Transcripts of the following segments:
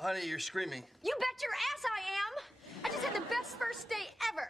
Honey, you're screaming. You bet your ass I am. I just had the best first day ever.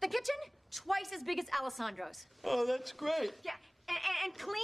The kitchen, twice as big as Alessandro's. Oh, that's great. Yeah, and, and, clean,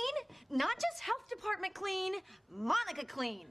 not just health department clean, Monica clean.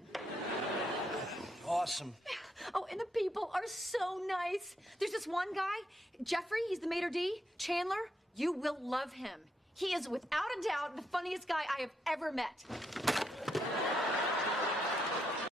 Awesome. Oh, and the people are so nice. There's this one guy, Jeffrey, he's the maitre d'. Chandler, you will love him. He is without a doubt the funniest guy I have ever met.